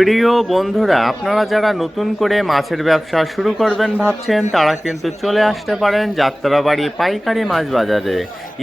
প্রিয় বন্ধুরা, আপনারা যারা নতুন করে মাছের ব্যবসা শুরু করবেন ভাবছেন, তারা কিন্তু চলে আসতে পারেন যাত্রাবাড়ি পাইকারি মাছ বাজারে।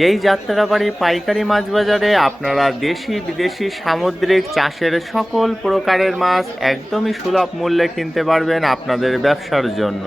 এই যাত্রাবাড়ি পাইকারি মাছ বাজারে আপনারা দেশি বিদেশি সামুদ্রিক চাষের সকল প্রকারের মাছ একদমই সুলভ মূল্যে কিনতে পারবেন আপনাদের ব্যবসার জন্য।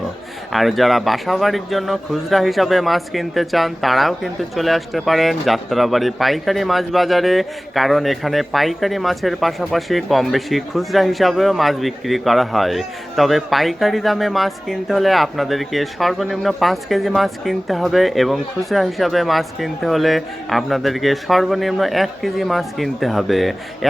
আর যারা বাসাবাড়ির জন্য খুচরা হিসাবে মাছ কিনতে চান, তারাও কিন্তু চলে আসতে পারেন যাত্রাবাড়ি পাইকারি মাছ বাজারে, কারণ এখানে পাইকারি মাছের পাশাপাশি কম বেশি খুচরা হিসাবেও মাছ বিক্রি করা হয়। তবে পাইকারি দামে মাছ কিনতে হলে আপনাদেরকে সর্বনিম্ন পাঁচ কেজি মাছ কিনতে হবে এবং খুচরা হিসাবে মাছ কিনতে হলে আপনাদেরকে সর্বনিম্ন এক কেজি মাছ কিনতে হবে।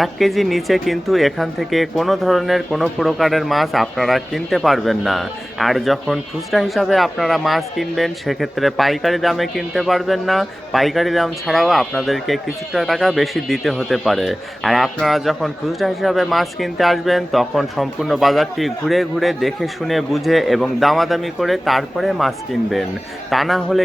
এক কেজি নিচে কিন্তু এখান থেকে কোনো ধরনের কোনো প্রকারের মাছ আপনারা কিনতে পারবেন না। আর যখন খুচরা হিসাবে আপনারা মাছ কিনবেন, সেক্ষেত্রে পাইকারি দামে কিনতে পারবেন না। পাইকারি দাম ছাড়াও আপনাদেরকে কিছুটা টাকা বেশি দিতে হতে পারে। আর আপনারা যখন খুচরা হিসাবে মাছ কিনতে আসবেন, তখন সম্পূর্ণ বাজারটি ঘুরে ঘুরে দেখে শুনে বুঝে এবং দামাদামি করে তারপরে মাছ কিনবেন। তা না হলে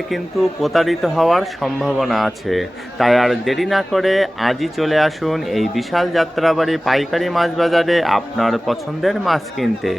কিন্তু প্রতারিত হওয়ার সম্ভাবনা আছে। তাই আর দেরি না করে আজই চলে আসুন এই বিশাল যাত্রাবাড়ি পাইকারি মাছ বাজারে আপনার পছন্দের মাছ কিনতে।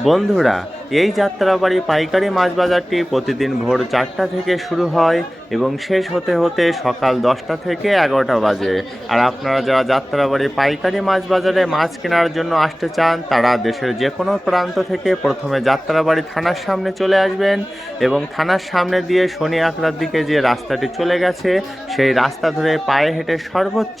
বন্ধুরা, এই যাত্রাবাড়ি পাইকারি মাছ বাজারটি প্রতিদিন ভোর চারটা থেকে শুরু হয়। এবং শেষ হতে হতে সকাল দশটা থেকে এগারোটা বাজে। আর আপনারা যারা যাত্রাবাড়ি পাইকারি মাছ বাজারে মাছ কেনার জন্য আসতে চান, তারা দেশের যে কোনো প্রান্ত থেকে প্রথমে যাত্রাবাড়ি থানার সামনে চলে আসবেন এবং থানার সামনে দিয়ে শনি আখড়ার দিকে যে রাস্তাটি চলে গেছে, সেই রাস্তা ধরে পায়ে হেঁটে সর্বোচ্চ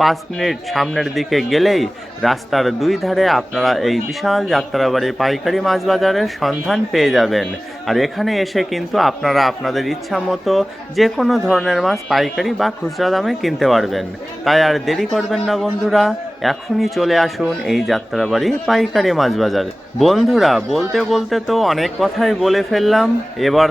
পাঁচ মিনিট সামনের দিকে গেলেই রাস্তার দুই ধারে আপনারা এই বিশাল যাত্রাবাড়ি পাইকারি মাছ বাজারের সন্ধান পেয়ে যাবেন। আর এখানে এসে কিন্তু আপনারা আপনাদের ইচ্ছা মতো যে কোনো ধরনের মাছ, পাইকারি বা খুচরা দামে কিনতে পারবেন। তাই আর দেরি করবেন না বন্ধুরা, এখনই চলে আসুন এই যাত্রাবাড়ি পাইকারি মাছ বাজার। বন্ধুরা, বলতে বলতে তো অনেক কথাই বলে ফেললাম। এবার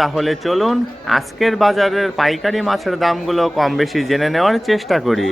তাহলে চলুন আজকের বাজারের পাইকারি মাছের দামগুলো কম বেশি জেনে নেওয়ার চেষ্টা করি।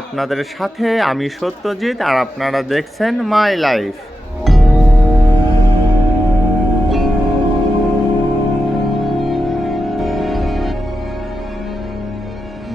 আপনাদের সাথে আমি সত্যজিৎ আর আপনারা দেখছেন মাই লাইফ।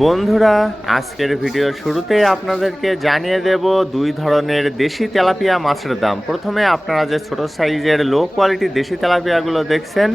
বন্ধুরা, আজকের ভিডিওর শুরুতে আপনাদেরকে জানিয়ে দেব দুই ধরনের দেশি তেলাপিয়া মাছের দাম। প্রথমে আপনারা যে ছোট সাইজের লো কোয়ালিটি দেশি তেলাপিয়াগুলো দেখছেন,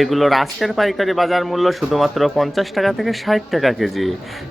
এগুলোর আজকের পাইকারি বাজার মূল্য শুধুমাত্র পঞ্চাশ টাকা থেকে ষাট টাকা কেজি।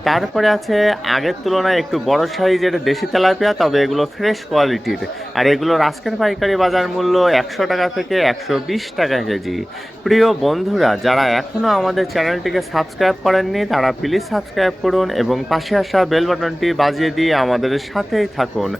তারপরে আছে, আগের তুলনায় একটু বড় সাইজের দেশি তেলাপিয়া, তবে এগুলো ফ্রেশ কোয়ালিটির। আর এগুলোর আজকের পাইকারি বাজার মূল্য একশো টাকা থেকে একশো বিশ টাকা কেজি। প্রিয় বন্ধুরা, যারা এখনও আমাদের চ্যানেলটিকে সাবস্ক্রাইব করেননি, তারা প্লিজ সাবস্ক্রাইব করুন এবং পাশে আসা বেল বাটনটি বাজিয়ে দিয়ে আমাদের সাথেই থাকুন।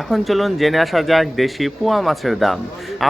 এখন চলুন জেনে আসা যাক দেশি পোয়া মাছের দাম।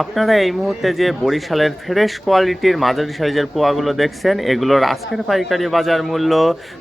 আপনারা এই মুহূর্তে যে বরিশালের ফ্রেশ কোয়ালিটির মাঝারি সাইজের পোয়াগুলো দেখছেন, এগুলোর আজকের পাইকারি বাজার মূল্য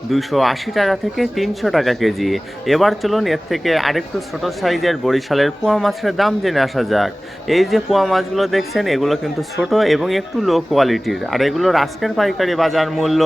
দুইশো আশি টাকা থেকে তিনশো টাকা কেজি। এবার চলুন এর থেকে আরেকটু ছোট সাইজের বরিশালের পোয়া মাছের দাম জেনে আসা যাক। এই যে পোয়া মাছগুলো দেখছেন, এগুলো কিন্তু ছোট এবং একটু লো কোয়ালিটির আর এগুলোর আজকের পাইকারি বাজার মূল্য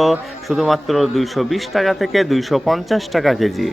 শুধুমাত্র দুইশো বিশ টাকা থেকে দুইশো পঞ্চাশ টাকা কেজি।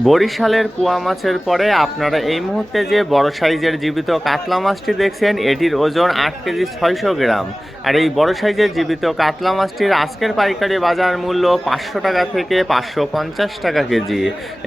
বরিশালের কুয়া মাছের পরে আপনারা এই মুহূর্তে যে বড় সাইজের জীবিত কাতলা মাছটি দেখছেন, এটির ওজন আট কেজি ছয়শো গ্রাম। আর এই বড় সাইজের জীবিত কাতলা মাছটির আজকের পাইকারি বাজার মূল্য পাঁচশো টাকা থেকে পাঁচশো পঞ্চাশ টাকা কেজি।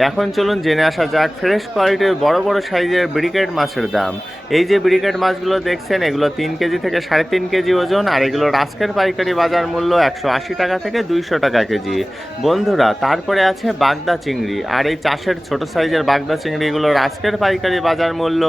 এখন চলুন জেনে আসা যাক ফ্রেশ কোয়ালিটির বড় বড় সাইজের ব্রিকেট মাছের দাম। এই যে ব্রিকেট মাছগুলো দেখছেন, এগুলো তিন কেজি থেকে সাড়ে তিন কেজি ওজন, আর এগুলোর আজকের পাইকারি বাজার মূল্য একশো আশি টাকা থেকে দুইশো টাকা কেজি। বন্ধুরা, তারপরে আছে বাগদা চিংড়ি, আর এই চাষের ছোট সাইজের বাগদা চিংড়িগুলোর আজকের পাইকারি বাজার মূল্য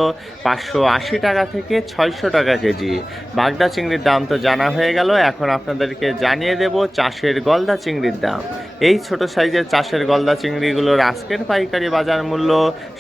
পাঁচশো আশি টাকা থেকে ছয়শো টাকা কেজি। বাগদা চিংড়ির দাম তো জানা হয়ে গেল, এখন আপনাদেরকে জানিয়ে দেব চাষের গলদা চিংড়ির দাম। এই ছোট সাইজের চাষের গলদা চিংড়িগুলোর আজকের পাইকারি বাজার মূল্য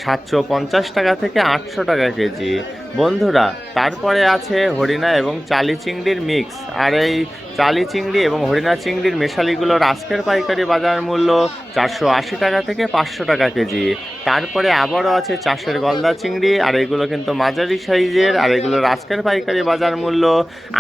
সাতশো পঞ্চাশ টাকা থেকে আটশো টাকা কেজি। বন্ধুরা, তারপরে আছে হরিণা এবং চালি চিংড়ির মিক্স আর এই চালি চিংড়ি এবং হরিণা চিংড়ির মেশালিগুলোর আজকের পাইকারি বাজার মূল্য চারশো আশি টাকা থেকে পাঁচশো টাকা কেজি। তারপরে আবারও আছে চাষের গলদা চিংড়ি, আর এগুলো কিন্তু মাঝারি সাইজের, আর এগুলোর আজকের পাইকারি বাজার মূল্য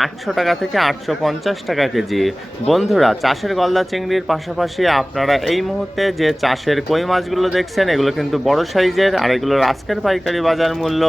আটশো টাকা থেকে আটশো পঞ্চাশ টাকা কেজি। বন্ধুরা, চাষের গলদা চিংড়ির পাশাপাশি আপনারা এই মুহূর্তে যে চাষের কই মাছগুলো দেখছেন, এগুলো কিন্তু বড় সাইজের, আর এগুলোর আজকের পাইকারি বাজার মূল্য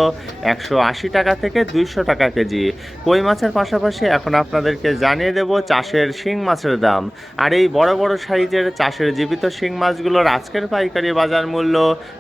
একশো আশি টাকা থেকে দুইশো টাকা কেজি। কই মাছের পাশাপাশি এখন আপনাদেরকে জানিয়ে দেব চাষের শিং মাছের দাম। আর এই বড় বড় সাইজের চাষের জীবিত শিং মাছগুলোর আজকের পাইকারি বাজার মূল্য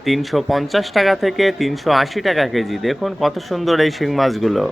তিনশো পঞ্চাশ টাকা থেকে তিনশো আশি টাকা কেজি। দেখুন কত সুন্দর এই শিং মাছগুলো।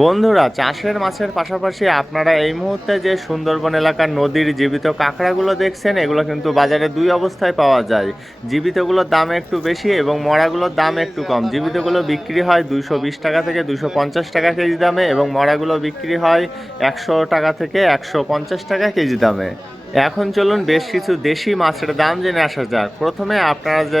বন্ধুরা, চাষের মাছের পাশাপাশি আপনারা এই মুহূর্তে যে সুন্দরবন এলাকার নদীর জীবিত কাঁকড়াগুলো দেখছেন, এগুলো কিন্তু বাজারে দুই অবস্থায় পাওয়া যায়। জীবিতগুলোর দাম একটু বেশি এবং মরাগুলোর দাম একটু কম। জীবিতগুলো বিক্রি হয় দুশো বিশ টাকা থেকে দুশো পঞ্চাশ টাকা কেজি দামে এবং মরাগুলো বিক্রি হয় একশো টাকা থেকে একশো পঞ্চাশ টাকা কেজি দামে। এখন চলুন বেশ কিছু দেশি মাছের দাম জেনে আসা যাক। প্রথমে আপনারা যে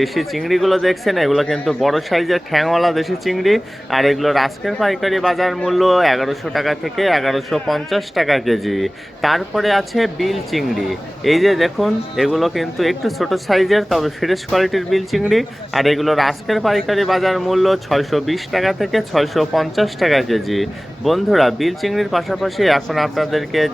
দেশি চিংড়িগুলো দেখছেন, এগুলো কিন্তু বড় সাইজের ঠ্যাংওয়ালা দেশি চিংড়ি, আর এগুলোর আজকের পাইকারি বাজার মূল্য এগারোশো টাকা থেকে এগারোশো পঞ্চাশ টাকা কেজি। তারপরে আছে বিল চিংড়ি। এই যে দেখুন, এগুলো কিন্তু একটু ছোট সাইজের, তবে ফ্রেশ কোয়ালিটির বিল চিংড়ি, আর এগুলোর আজকের পাইকারি বাজার মূল্য ছয়শো বিশ টাকা থেকে ছয়শো পঞ্চাশ টাকা কেজি। বন্ধুরা, বিল চিংড়ির পাশাপাশি এখন আপনাদেরকে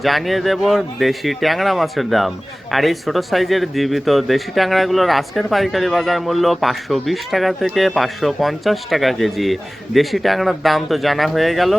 জানিয়ে দেব দেশি ট্যাংরা মাছের দাম। আর এই ছোট সাইজের জীবিত দেশি ট্যাংরাগুলোর আজকের পাইকারি বাজার মূল্য পাঁচশো বিশ টাকা থেকে পাঁচশো পঞ্চাশ টাকা কেজি। দেশি ট্যাংরার দাম তো জানা হয়ে গেল।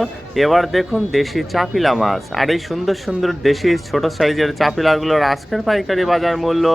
এবার দেখুন দেশি চাপিলা মাছ। আর এই সুন্দর সুন্দর দেশি ছোট সাইজের চাপিলাগুলোর আজকের পাইকারি বাজার মূল্য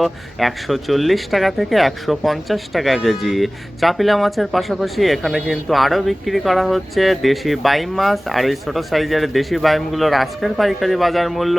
একশো চল্লিশ টাকা থেকে একশো পঞ্চাশ টাকা কেজি। চাপিলা মাছের পাশাপাশি এখানে কিন্তু আরও বিক্রি করা হচ্ছে দেশি বাইম মাছ। আর এই ছোট সাইজের দেশি বাইমগুলোর আজকের পাইকারি বাজার মূল্য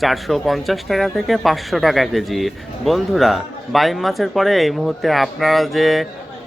চারশো পঞ্চাশ টাকা থেকে পাঁচশো টাকা কেজি। বন্ধুরা, বাইম মাছের পরে এই মুহূর্তে আপনারা যে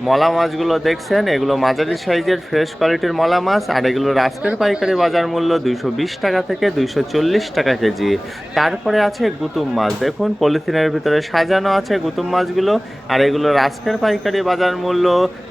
মলা মাছগুলো দেখছেন, এগুলো মাঝারি সাইজের ফ্রেশ কোয়ালিটির মলা মাছ, আর এগুলোর আজকের পাইকারি বাজার মূল্য দুইশো বিশ টাকা থেকে দুইশো চল্লিশ টাকা কেজি। তারপরে আছে গুতুম মাছ। দেখুন, পলিথিনের ভিতরে সাজানো আছে গুতুম মাছগুলো, আর এগুলোর আজকের পাইকারি বাজার মূল্য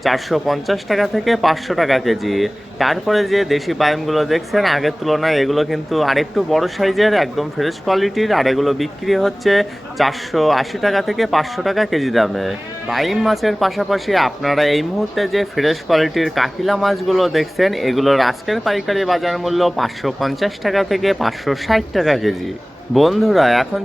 চারশো পঞ্চাশ টাকা থেকে পাঁচশো টাকা কেজি। তারপরে যে দেশি বায়ামগুলো দেখছেন, আগের তুলনায় এগুলো কিন্তু আরেকটু বড় সাইজের, একদম ফ্রেশ কোয়ালিটির আর এগুলো বিক্রি হচ্ছে চারশো আশি টাকা থেকে পাঁচশো টাকা কেজি দামে। বাইম মাছের পাশাপাশি আপনারা এই মুহূর্তে যে ফ্রেশ কোয়ালিটির কাকিলা মাছগুলো দেখছেন, এগুলোর আজকের পাইকারি বাজার মূল্য পাঁচশো পঞ্চাশ টাকা থেকে পাঁচশো ষাট টাকা কেজি। বন্ধুরা, এখন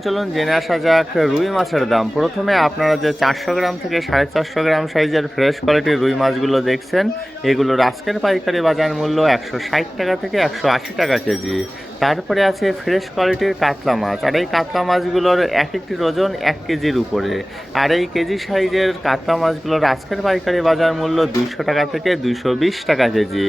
চলুন জেনে আসা যাক রুই মাছের দাম। প্রথমে আপনারা যে চারশো গ্রাম থেকে সাড়ে চারশো গ্রাম সাইজের ফ্রেশ কোয়ালিটির রুই মাছগুলো দেখছেন, এগুলোর আজকের পাইকারি বাজার মূল্য একশো ষাট টাকা থেকে একশো আশি টাকা কেজি। তারপরে আছে ফ্রেশ কোয়ালিটির কাতলা মাছ। আর এই কাতলা মাছগুলোর এক একটি ওজন এক কেজির উপরে। আর এই কেজি সাইজের কাতলা মাছগুলোর আজকের পাইকারি বাজার মূল্য দুইশো টাকা থেকে দুইশো বিশ টাকা কেজি।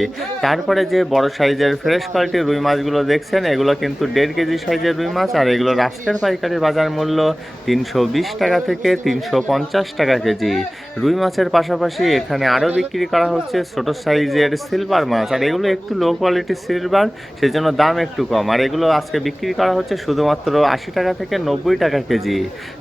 তারপরে যে বড় সাইজের ফ্রেশ কোয়ালিটির রুই মাছগুলো দেখছেন, এগুলো কিন্তু দেড় কেজি সাইজের রুই মাছ, আর এগুলোর আজকের পাইকারি বাজার মূল্য তিনশো বিশ টাকা থেকে তিনশো পঞ্চাশ টাকা কেজি। রুই মাছের পাশাপাশি এখানে আরও বিক্রি করা হচ্ছে ছোট সাইজের সিলভার মাছ। আর এগুলো একটু লো কোয়ালিটির সিলভার সেজন্য দাম একটু কম। আর এগুলো আজকে বিক্রি করা হচ্ছে শুধুমাত্র আশি টাকা থেকে নব্বই টাকা কেজি।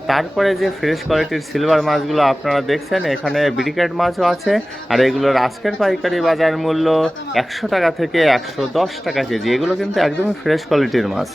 তারপরে যে ফ্রেশ কোয়ালিটির সিলভার মাছগুলো আপনারা দেখছেন, এখানে ব্রিকেট মাছও আছে। আর এগুলোর আজকের পাইকারি বাজার মূল্য একশো টাকা থেকে একশো দশ টাকা কেজি। এগুলো কিন্তু একদমই ফ্রেশ কোয়ালিটির মাছ।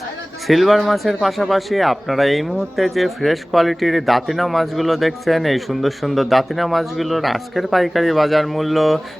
সিলভার মাছের পাশাপাশি আপনারা এই মুহূর্তে যে ফ্রেশ কোয়ালিটির দাতিনা মাছগুলো দেখছেন, এই সুন্দর সুন্দর দাতিনা মাছগুলোর আজকের পাইকারি বাজার মূল্য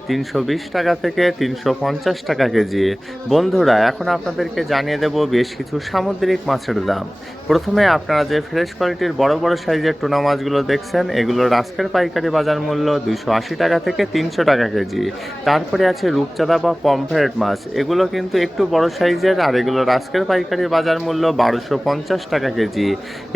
তিনশো বিশ টাকা থেকে তিনশো পঞ্চাশ টাকা কেজি। বন্ধুরা, এখন আপনাদেরকে জানিয়ে দেব বেশ কিছু সামুদ্রিক মাছের দাম। প্রথমে আপনারা যে ফ্রেশ কোয়ালিটির বড় বড় সাইজের টোনা মাছগুলো দেখছেন, এগুলোর আজকের পাইকারি বাজার মূল্য দুইশো আশি টাকা থেকে তিনশো টাকা কেজি। তারপরে আছে রূপচাঁদা বা পমফ্রেট মাছ। এগুলো কিন্তু একটু বড় সাইজের আর এগুলোর আজকের পাইকারি বাজার মূল্য বারোশো পঞ্চাশ টাকা কেজি।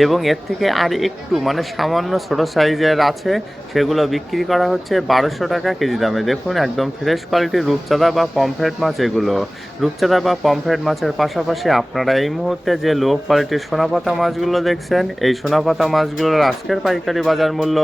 এবং এর থেকে আর একটু মানে সামান্য ছোট সাইজের আছে, সেগুলো বিক্রি করা হচ্ছে বারোশো টাকা কেজি দামে। দেখুন, একদম ফ্রেশ কোয়ালিটির রূপচাঁদা বা পমফ্রেট মাছ এগুলো। রূপচাঁদা বা পমফ্রেট মাছের পাশাপাশি আপনারা এই মুহূর্তে যে লো কোয়ালিটির সোনাপাতা মাছগুলো দেখছেন, এই সোনাপাতা মাছগুলোর আজকের পাইকারি বাজার মূল্য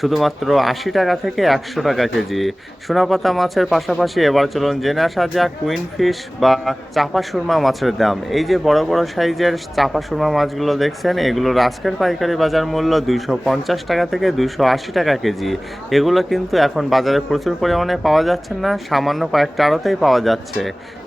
শুধুমাত্র আশি টাকা থেকে একশো টাকা কেজি। সোনাপাতা মাছের পাশাপাশি এবার চলুন জেনে আসা যাক কুইন ফিশ বা চাপা সুরমা মাছের দাম। এই যে বড় বড় সাইজের চাপা সুরমা মাছগুলো দেখছেন, এগুলোর আজকের পাইকারি বাজার মূল্য দুইশো পঞ্চাশ টাকা থেকে দুইশো আশি টাকা কেজি। এগুলো কিন্তু এখন বাজারে প্রচুর পরিমাণে পাওয়া যাচ্ছে না, সামান্য কয়েকটা আড়তেই পাওয়া যাচ্ছে।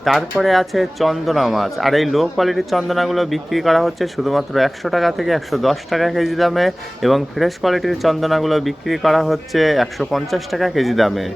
তারপরে আছে চন্দনা মাছ, আর এই লো কোয়ালিটির চন্দনাগুলো বিক্রি করা হচ্ছে শুধুমাত্র একশো টাকা থেকে একশো দশ টাকা কেজি দামে এবং ফ্রেশ কোয়ালিটির চন্দনাগুলো বিক্রি করা হচ্ছে একশো পঞ্চাশ টাকা কেজি দামে।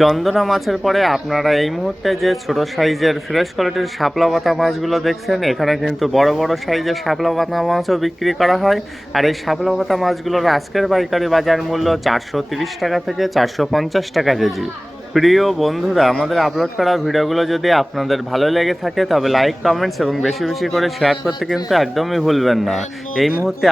চন্দনা মাছের পরে আপনারা এই মুহূর্তে যে ছোট সাইজের ফ্রেশ কোয়ালিটির শাপলা পাতা মাছগুলো দেখছেন, এখানে কিন্তু বড় বড় সাইজের শাপলা পাতা মাছও বিক্রি করা হয়। আর এই শাপলা পাতা মাছগুলোর আজকের পাইকারি বাজার মূল্য চারশো টাকা থেকে চারশো পঞ্চাশ টাকা কেজি। প্রিয় বন্ধুরা, আমাদের আপলোড করা ভিডিওগুলো যদি আপনাদের ভালো লেগে থাকে, তবে লাইক কমেন্টস এবং বেশি বেশি করে শেয়ার করতে কিন্তু একদমই ভুলবেন না। এই মুহূর্তে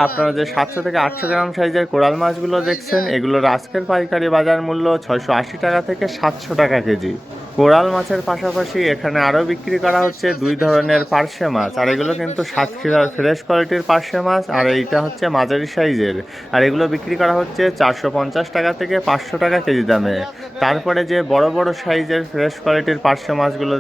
আপনারা যে সাতশো থেকে আটশো গ্রাম সাইজের কোরাল মাছগুলো দেখছেন, এগুলোর আজকের পাইকারি বাজার মূল্য ছয়শো আশি টাকা থেকে সাতশো টাকা কেজি। কোরাল মাছের পাশাপাশি এখানে আরও বিক্রি করা হচ্ছে দুই ধরনের পার্শে মাছ, আর এগুলো কিন্তু সাতক্ষীরার ফ্রেশ কোয়ালিটির পার্শে মাছ, আর এইটা হচ্ছে মাঝারি সাইজের। আর এগুলো বিক্রি করা হচ্ছে চারশো পঞ্চাশ টাকা থেকে পাঁচশো টাকা কেজি দামে। তারপরে যে বড় বড় সাইজের ফ্রেশ কোয়ালিটির পার্শে মাছগুলো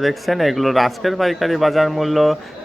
দেখছেন। এগুলোর আজকের পাইকারি বাজার মূল্য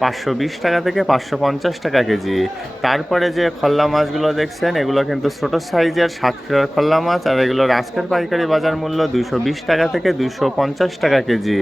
পাঁচশো বিশ টাকা থেকে পাঁচশো পঞ্চাশ টাকা কেজি। তারপরে যে খল্লা মাছগুলো দেখছেন, এগুলো কিন্তু ছোট সাইজের সাতক্ষীরার খল্লা মাছ আর এগুলোর আজকের পাইকারি বাজার মূল্য দুইশো বিশ টাকা থেকে দুইশো পঞ্চাশ টাকা কেজি।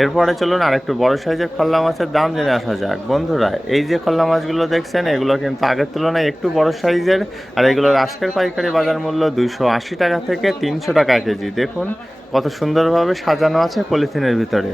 এরপরে চলুন আরেকটু বড় সাইজের খল্লা মাছের দাম জেনে আসা যাক। বন্ধুরা, এই যে খল্লা মাছগুলো দেখছেন, এগুলো কিন্তু আগের তুলনায় একটু বড় সাইজের আর এগুলোর আজকের পাইকারি বাজার মূল্য দুইশো আশি টাকা থেকে তিনশো টাকা কেজি। দেখুন কত সুন্দরভাবে সাজানো আছে পলিথিনের ভিতরে।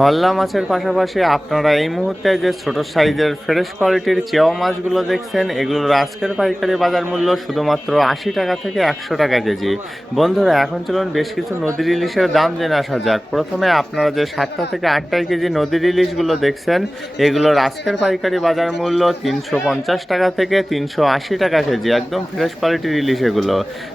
হল্লা মাছের পাশাপাশি আপনারা এই মুহূর্তে যে ছোট সাইজের ফ্রেশ কোয়ালিটির চেওয়া মাছগুলো দেখছেন, এগুলোর আজকের পাইকারি বাজার মূল্য শুধুমাত্র আশি টাকা থেকে একশো টাকা কেজি। বন্ধুরা, এখন চলুন বেশ কিছু নদীর ইলিশের দাম জেনে আসা যাক। প্রথমে আপনারা যে সাতটা থেকে আটটাই কেজি নদীর ইলিশগুলো দেখছেন, এগুলোর আজকের পাইকারি বাজার মূল্য তিনশো পঞ্চাশ টাকা থেকে তিনশো আশি টাকা কেজি, একদম ফ্রেশ কোয়ালিটির ইলিশ এগুলো।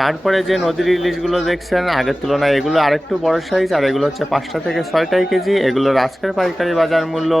তারপরে যে নদীর ইলিশগুলো দেখছেন, আগের তুলনায় এগুলো আরেকটু বড় সাইজ আর এগুলো হচ্ছে পাঁচটা থেকে ছয়টাই কেজি এগুলোর আজকের পাইকারি বাজার মূল্য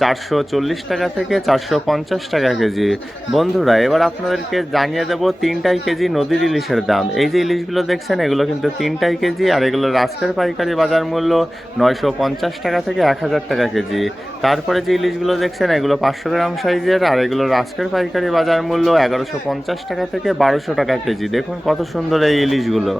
চারশো চল্লিশ টাকা থেকে চারশো পঞ্চাশ টাকা কেজি। বন্ধুরা, এবার আপনাদেরকে জানিয়ে দেবো তিনটাই কেজি নদীর ইলিশের দাম। এই যে ইলিশগুলো দেখছেন, এগুলো কিন্তু তিনটাই কেজি আর এগুলোর আজকের পাইকারি বাজার মূল্য নয়শো পঞ্চাশ টাকা থেকে এক হাজার টাকা কেজি। তারপরে যে ইলিশগুলো দেখছেন, এগুলো পাঁচশো গ্রাম সাইজের আর এগুলোর আজকের পাইকারি বাজার মূল্য এগারোশো পঞ্চাশ টাকা থেকে বারোশো টাকা কেজি। দেখুন কত সুন্দর এই ইলিশগুলো।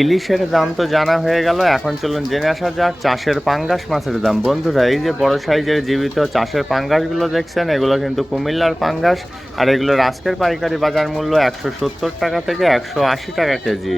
ইলিশের দাম তো জানা হয়ে গেল, এখন চলুন জেনে আসা যাক চাষের পাঙ্গাস মাছের দাম। বন্ধুরা, এই যে বড় সাইজের জীবিত চাষের পাঙ্গাসগুলো দেখছেন, এগুলো কিন্তু কুমিল্লার পাঙ্গাস। আর এগুলোর আজকের পাইকারি বাজার মূল্য একশো সত্তর টাকা থেকে একশো আশি টাকা কেজি।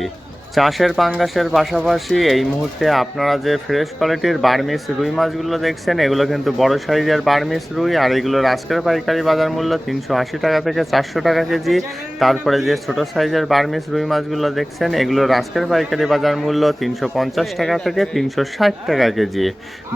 চাষের পাঙ্গাসের পাশাপাশি এই মুহূর্তে আপনারা যে ফ্রেশ কোয়ালিটির বার্মিস রুই মাছগুলো দেখছেন, এগুলো কিন্তু বড় সাইজের বার্মিস রুই, আর এগুলোর আজকের পাইকারি বাজার মূল্য তিনশো আশি টাকা থেকে চারশো টাকা কেজি। তারপরে যে ছোট সাইজের বার্মিস রুই মাছগুলো দেখছেন, এগুলোর আজকের পাইকারি বাজার মূল্য তিনশো পঞ্চাশ টাকা থেকে তিনশো ষাট টাকা কেজি।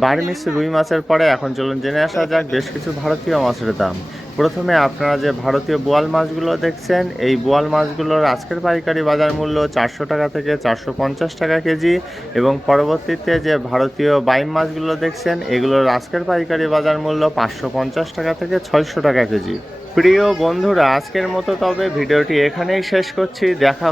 বার্মিস রুই মাছের পরে এখন চলুন জেনে আসা যাক, বেশ কিছু ভারতীয় মাছের দাম। প্রথমে আপনারা যে ভারতীয় বোয়াল মাছগুলো দেখছেন, এই বোয়াল মাছগুলোর আজকের পাইকারি বাজার মূল্য চারশো টাকা থেকে চারশো পঞ্চাশ টাকা কেজি এবং পরবর্তীতে যে ভারতীয় বাইম মাছগুলো দেখছেন, এগুলোর আজকের পাইকারি বাজার মূল্য পাঁচশো পঞ্চাশ টাকা থেকে ছয়শো টাকা কেজি। প্রিয় বন্ধুরা, আজকের মতো তবে ভিডিওটি এখানেই শেষ করছি। দেখা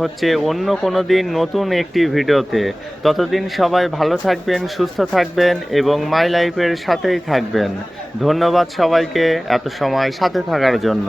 হচ্ছে অন্য কোনো দিন নতুন একটি ভিডিওতে। ততদিন সবাই ভালো থাকবেন, সুস্থ থাকবেন এবং মাই লাইফের সাথেই থাকবেন। ধন্যবাদ সবাইকে এত সময় সাথে থাকার জন্য।